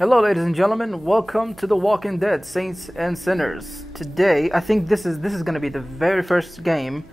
Hello, ladies and gentlemen. Welcome to The Walking Dead: Saints and Sinners. Today, I think this is this is going to be the very first game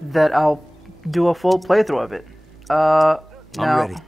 that I'll do a full playthrough of it. Uh, now, I'm ready.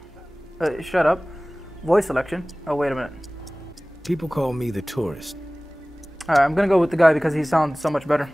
Uh, shut up. Voice selection. Oh, wait a minute. People call me the tourist. All right, I'm gonna go with the guy because he sounds so much better.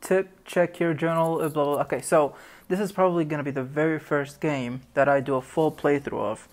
Tip: Check your journal. uh, Blah, blah, blah. Okay, so this is probably gonna be the very first game that I do a full playthrough of,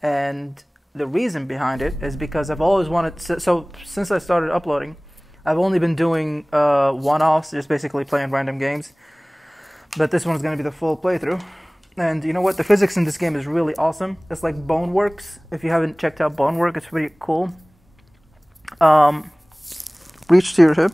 and the reason behind it is because I've always wanted. So, so since I started uploading, I've only been doing uh, one-offs, just basically playing random games. But this one's gonna be the full playthrough. And you know what? The physics in this game is really awesome. It's like Boneworks. If you haven't checked out Bonework, it's pretty cool. Um, reach to your hip.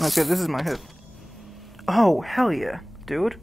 Okay, this is my hip. Oh, hell yeah, dude.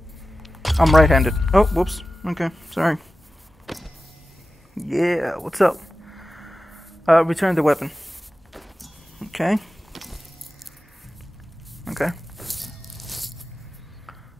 I'm right handed. Oh, whoops. Okay, sorry. Yeah, what's up? Uh, return the weapon. Okay. Okay.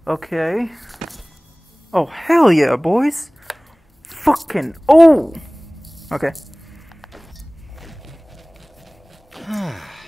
Okay. Oh, hell yeah, boys. Fucking. Oh! Okay.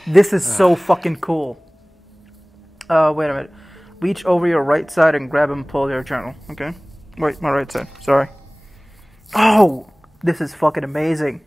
This is so fucking cool. Uh, wait a minute. Reach over your right side and grab and pull your journal. Okay. Wait, my right side. Sorry. Oh, this is fucking amazing.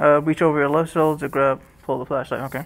Uh, reach over your left shoulder to grab, pull the flashlight. Okay.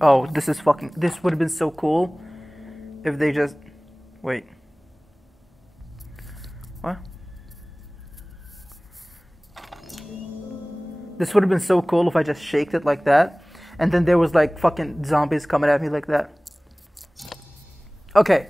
Oh, this is fucking. This would have been so cool if they just. Wait. What? This would have been so cool if I just shaked it like that, and then there was like fucking zombies coming at me like that. Okay.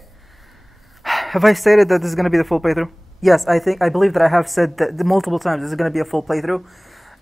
Have I stated that this is gonna be the full playthrough? Yes, I think I believe that I have said that multiple times. This is gonna be a full playthrough.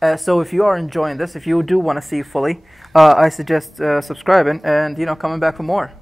Uh, so if you are enjoying this, if you do want to see fully, uh, I suggest uh, subscribing and you know coming back for more.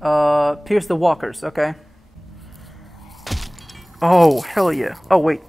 Uh, Pierce the Walkers, okay. Oh hell yeah! Oh wait,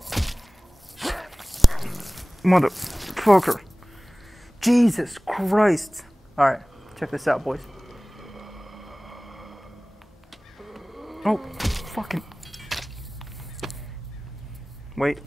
motherfucker! Jesus Christ! All right, check this out, boys. Oh, fucking! Wait,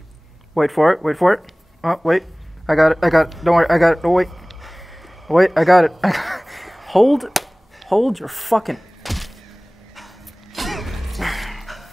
wait for it. Wait for it. Oh wait, I got it. I got it. Don't worry, I got it. Oh wait, wait, I got it. I got hold, hold your fucking.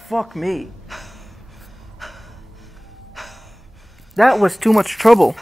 Fuck me. That was too much trouble.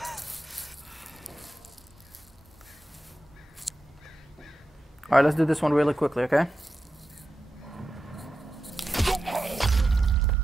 Alright, let's do this one really quickly, okay?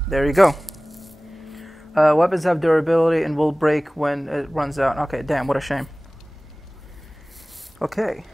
There you go. Uh, weapons have durability and will break when it runs out. Okay, damn, what a shame. Okay.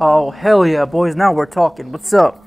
Oh, hell yeah, boys, now we're talking. What's up?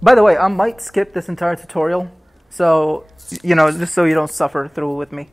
By the way, I might skip this entire tutorial, so, you know, just so you don't suffer through with me.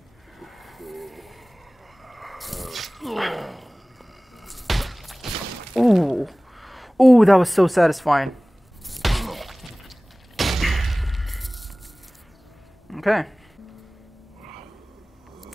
Ooh. Ooh, that was so satisfying. Okay.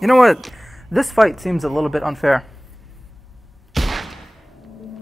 You know what? This fight seems a little bit unfair.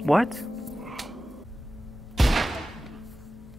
What?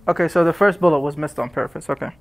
Okay, so the first bullet was missed on purpose. Okay.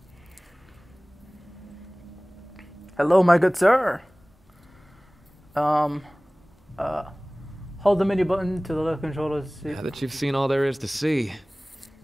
Hello, my good sir. Um, uh, hold the menu button to the left controller. Now that you've seen all there is to see,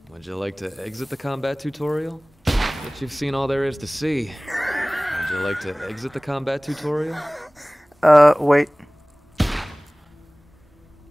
would you like to exit the combat tutorial? That you've seen all there is to see, would you like to exit the combat tutorial? Uh, wait.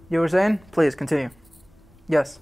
You were saying? Please continue. Yes.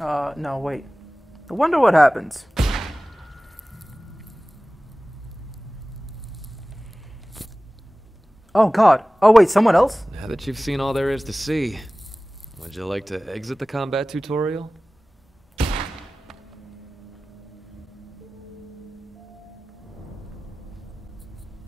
Uh, no, wait. I wonder what happens. Oh God. Oh wait, someone else? Now that you've seen all there is to see, would you like to exit the combat tutorial?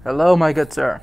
Hello, my good sir.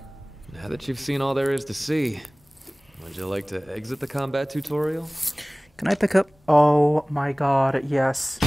Now that you've seen all there is to see, would you like to exit the combat tutorial? Can I pick up? Oh my God, yes.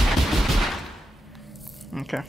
Okay.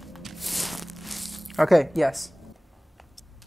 Okay, yes.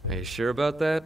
Are you sure about that?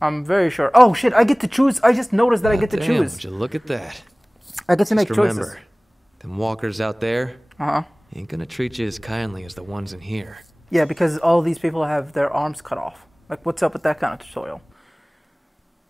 I'm very sure. Oh shit, I get to choose. I just noticed that I Hot get to damn, choose. Would you look at that? I get to make Just choices. remember, them walkers out there, Uh huh. ain't gonna treat you as kindly as the ones in here. Yeah, because all these people have their arms cut off. Like, what's up with that kind of tutorial?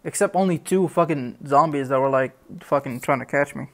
Except only two fucking zombies that were like fucking trying to catch me.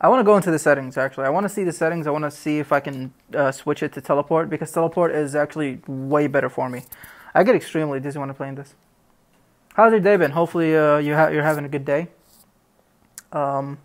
I want to go into the settings actually. I want to see the settings. I want to see if I can uh, switch it to teleport because teleport is actually way better for me. I get extremely dizzy when I'm playing this. How's your day been? Hopefully uh, you ha- you're having a good day. Um,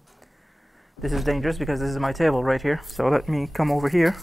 this is dangerous because this is my table right here. So let me come over here.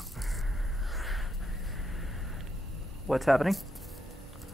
What's happening?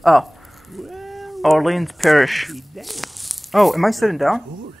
Oh, Well, Orleans Parish. Oh, am I sitting down?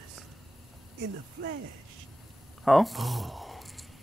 In the flesh. Oh,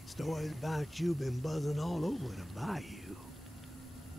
Stories about you been buzzing all over the bayou.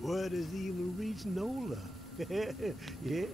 Word has even reached Nola. yeah.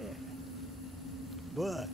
But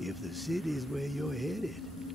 if the city's where you're headed,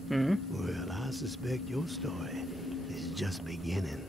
hmm. well, I suspect your story is just beginning.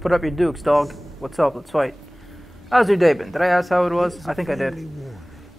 Put up your dukes, dog. What's up? Let's fight. How's your day been? Did I ask how it was? I think I did.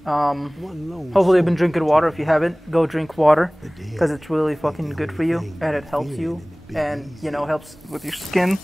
Um, hopefully you've been drinking water. If you haven't, go drink water because it's really fucking good for you and it helps you and you know helps with your skin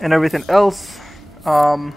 and everything else. Um,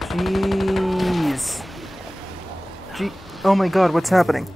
jeez. Gee, oh my God, what's happening?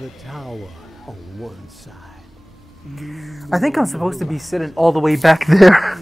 The tower on one side. I think I'm supposed to be sitting all the way back there,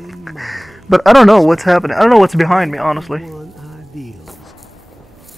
but I don't know what's happening. I don't know what's behind me, honestly. Ideals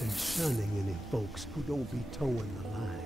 and shunning any folks who don't be towing the line.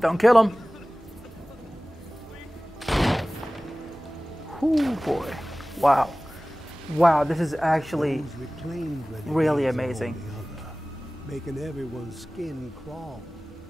Don't kill him. Oh boy. Wow. Wow, this is actually Those reclaimed renegades really amazing. On the other, making everyone's skin crawl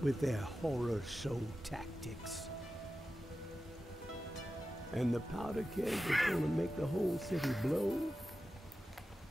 with their horror show tactics. And the powder keg that's gonna make the whole city blow?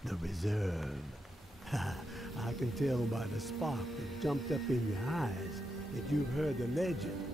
The reserve. I can tell by the spark that jumped up in your eyes that you've heard the legend.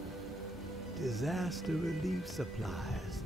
Disaster relief supplies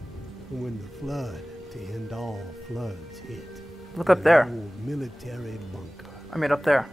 for when the flood to end all floods hit. Look up there. military bunker. I mean up there.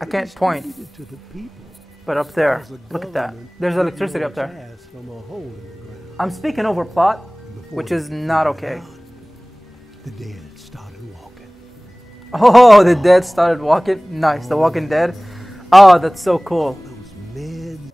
I can't point. to the people. But up there. Look at that. There's electricity up there. From a hole in the. I'm speaking over plot, which is not okay. The dead started walking. Oh, the dead started walking. Nice. The Walking Dead. Oh, that's so cool. Hmm.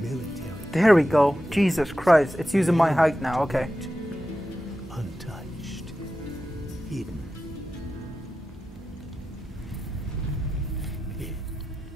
Military. There we go. Jesus Christ. It's using my height now. Okay.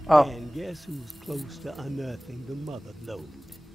Oh, And guess who's close to unearthing the mother lode?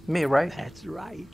me, right? That's right.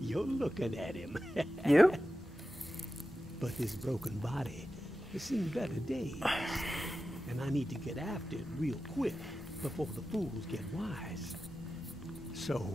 You're looking at him. You? but his broken body has seen better days. And I need to get after it real quick before the fools get wise. So,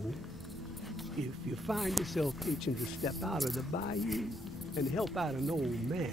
if you find yourself itching to step out of the bayou and help out an old man,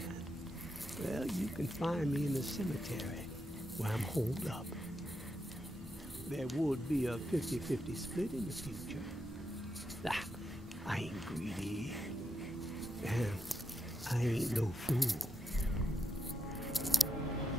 well, you can find me in the cemetery where I'm holed up. There would be a 50-50 split in the future. Ah, I ain't greedy. And I ain't no fool.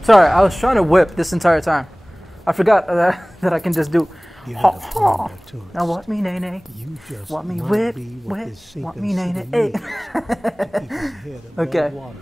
Sorry, I was trying to whip this entire time. I forgot that, that I can just do. Ha, ha. Now what me, nay, nay? You just Want me might whip, what whip, this want me, nay, city nay, needs to keep his head above Okay. water.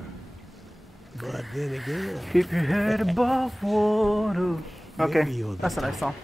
But then again, Keep your head above water. Okay, maybe you're the that's a nice song.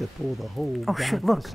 To pull the whole Oh shit, look.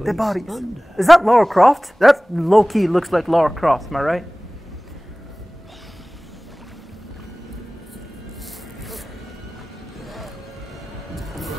Their bodies. under. Is that Laura Croft? That low key looks like Laura Croft, am I right?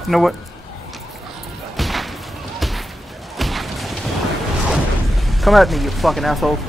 You know what? Come at me, you fucking asshole.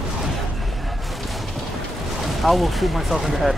I will shoot myself in the head.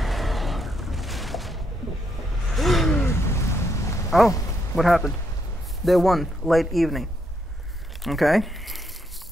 Oh, what happened? Day one, late evening. Okay.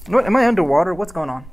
What? Am I underwater? What's going on?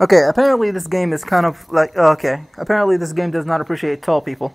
Okay, apparently this game is kind of like okay. Apparently this game does not appreciate tall people,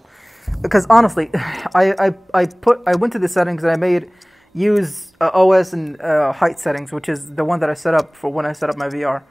because honestly, I I, I put I went to the settings and I made use uh, OS and uh, height settings, which is the one that I set up for when I set up my VR.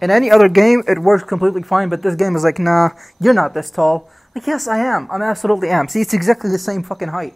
In any other game, it works completely fine, but this game is like, nah, you're not this tall. Like, yes, I am. I'm absolutely am. See, it's exactly the same fucking height.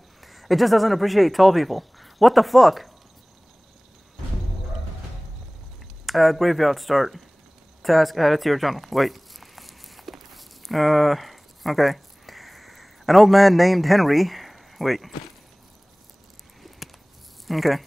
It just doesn't appreciate tall people. What the fuck? Uh, graveyard start. Task added to your journal. Wait. Uh, okay. An old man named Henry. Wait. Okay.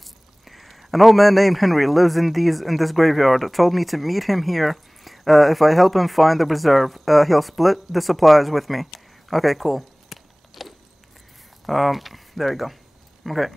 An old man named Henry lives in these in this graveyard. Told me to meet him here. Uh, if I help him find the reserve, uh, he'll split the supplies with me. Okay, cool. Um, there you go. Okay.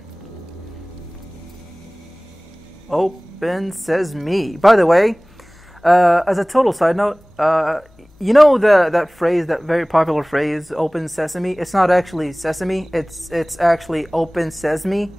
Open says me. By the way, uh, as a total side note, uh, you know the that phrase, that very popular phrase, "open sesame." It's not actually sesame. It's it's actually open sesame.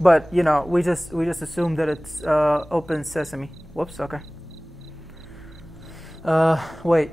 But you know, we just we just assume that it's uh, open sesame. Whoops. Okay. Uh, wait.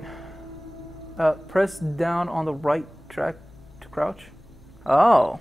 Uh, press down on the right track to crouch. Oh.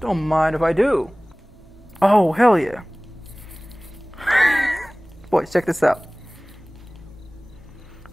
Don't mind if I do. Oh, hell yeah. Boys, check this out.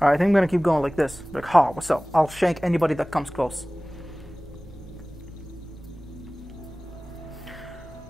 Alright, I think I'm gonna keep going like this. Like, ha, what's up? I'll shank anybody that comes close.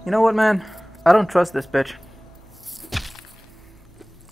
You know what, man? I don't trust this bitch.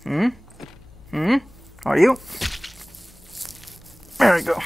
Hmm? Hmm? Are you? There we go.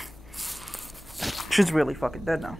She's really fucking dead now.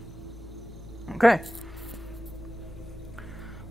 Okay.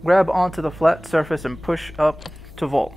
Grab onto the flat surface and push up to vault.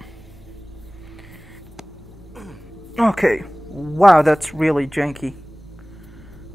Okay. Wow, that's really janky.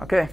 Okay.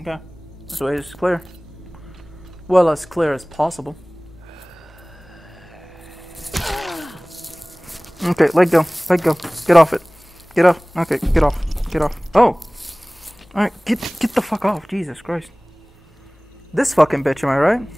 Okay. This way is clear. Well, as clear as possible. Okay, let go. Let go. Get off it. Get off. Okay, get off. Get off. Oh! Alright, get get the fuck off. Jesus Christ. This fucking bitch, am I right?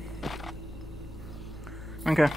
Okay.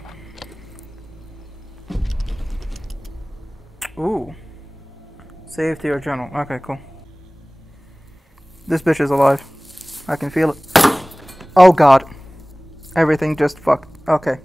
Ooh. Save to your journal. Okay, cool. This bitch is alive. I can feel it. Oh god. Everything just fucked. Okay.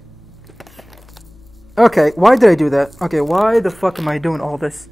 Okay, why did I do that? Okay, why the fuck am I doing all this?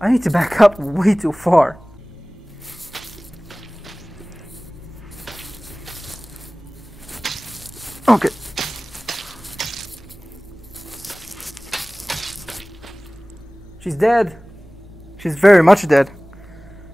I need to back up way too far. Okay. She's dead. She's very much dead.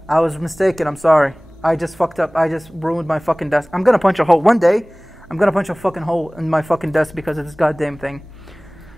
I was mistaken. I'm sorry. I just fucked up. I just ruined my fucking desk. I'm gonna punch a hole. One day, I'm gonna punch a fucking hole in my fucking desk because of this goddamn thing.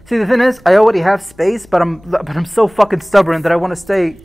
See, the thing is, I already have space, but I'm but I'm so fucking stubborn that I want to stay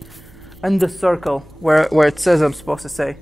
in the circle where where it says I'm supposed to stay.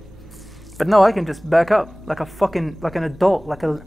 But no, I can just back up like a fucking like an adult, like a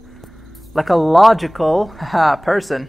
like a logical person.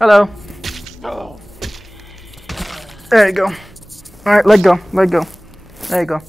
Hello. There you go. All right, let go, let go. There you go.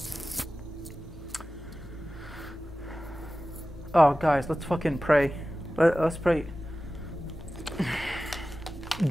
Oh, guys, let's fucking pray. Let, us pray.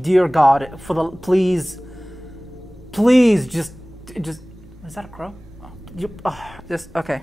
Dear God, for the please, please, just, just. Is that a crow? Oh, you, oh, just okay.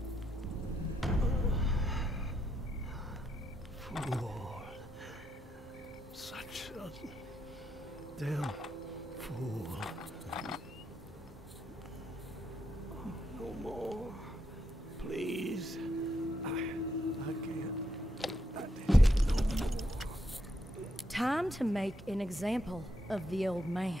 An example of the old man.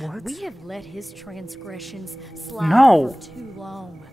What? We have let his transgressions slide No. for too long.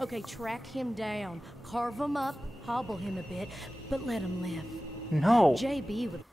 Okay, track him down, carve him up, hobble him a bit, but let him live. No. JB would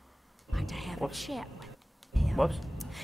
like to have Whoops. a chat with him. Whoops.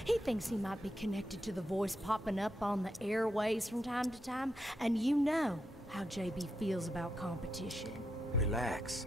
He thinks he might be connected to the voice popping up on the airways from time to time, and you know how JB feels about competition. Relax.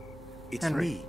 It's Henry. me.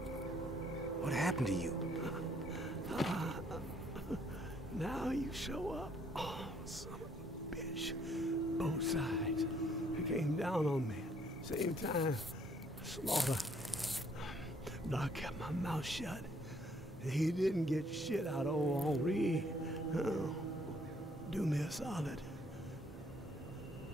What happened to you? Now you show up. Oh, son of a bitch. Both sides. They came down on me. Same time. Slaughter. But I kept my mouth shut. He didn't get shit out of old Henri. Oh, do me a solid.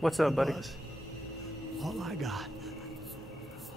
What's up, buddy? All I got,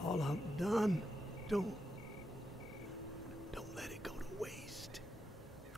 all I've done. Don't, don't let it go to waste.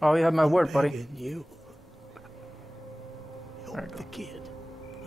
Oh, you have my word, buddy. You. There you Help the kid.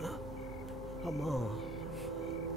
Huh? Come on.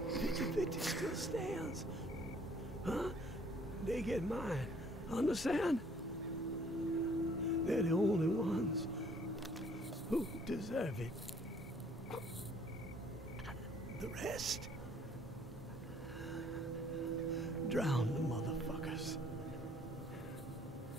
50-50 still stands. Huh? They get mine. Understand? They're the only ones who deserve it. The rest. Drown the motherfuckers.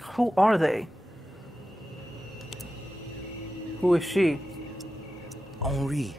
Who are they? Who is she? Henri,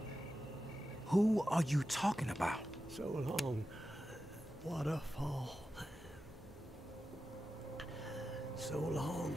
who are you talking about? So long, waterfall. So long,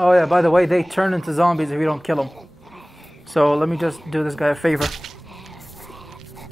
Oh yeah, by the way, they turn into zombies if you don't kill them. So let me just do this guy a favor.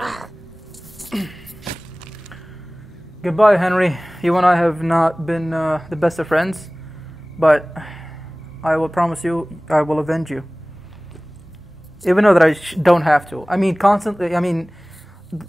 Goodbye, Henry. You and I have not been uh, the best of friends, but I will promise you I will avenge you. Even though that I don't have to. I mean, constantly. I mean,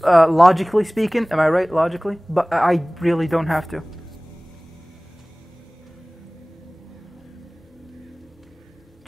uh, logically speaking, am I right? Logically, but I really don't have to.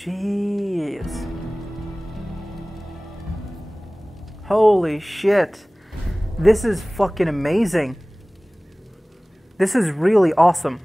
Jeez. Holy shit. This is fucking amazing. This is really awesome.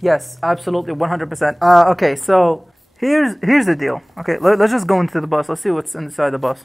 Yes, absolutely, 100%. Uh, okay, so here's here's the deal. Okay, let, let's just go into the bus. Let's see what's inside the bus.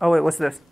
Oh wait, what's this?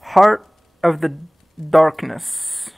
Heart of the Darkness.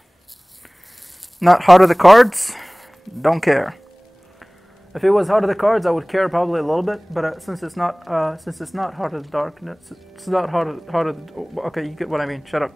Not Heart of the Cards. Don't care. If it was Heart of the Cards, I would care probably a little bit. But uh, since it's not, uh, since it's not Heart of the Darkness, it's not Heart of Heart of. The, okay, you get what I mean. Shut up.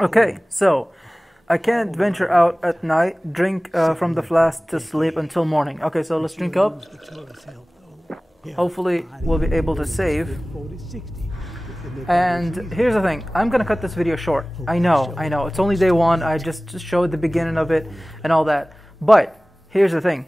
Okay, so I can't venture out at night. Drink uh, from the flask to sleep until morning. Okay, so let's drink up. Hopefully, we'll be able to save. And here's the thing, I'm gonna cut this video short. I know, I know, it's only day one, I just showed the beginning of it and all that. But here's the thing,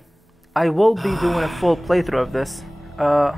I will be doing a full playthrough of this. Uh,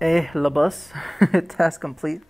eh, la bus, task complete.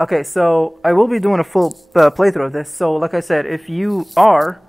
Okay, so I will be doing a full uh, playthrough of this. So like I said, if you are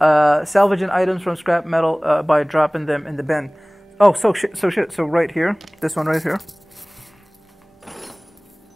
uh, salvaging items from scrap metal uh, by dropping them in the bin. Oh, so shit, so shit, so right here, this one right here.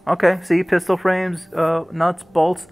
Okay, see, pistol frames, uh, nuts, bolts.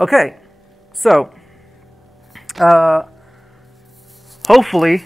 Okay, so, uh, hopefully,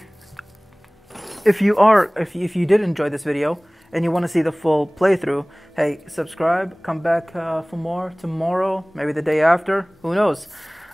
if you are, if you, if you did enjoy this video and you want to see the full playthrough, hey, subscribe, come back uh, for more tomorrow, maybe the day after, who knows.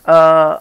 Uh,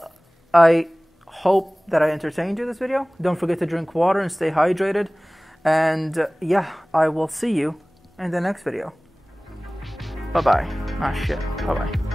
I hope that I entertained you this video. Don't forget to drink water and stay hydrated. And uh, yeah, I will see you in the next video. Bye bye. Ah, shit. Bye bye.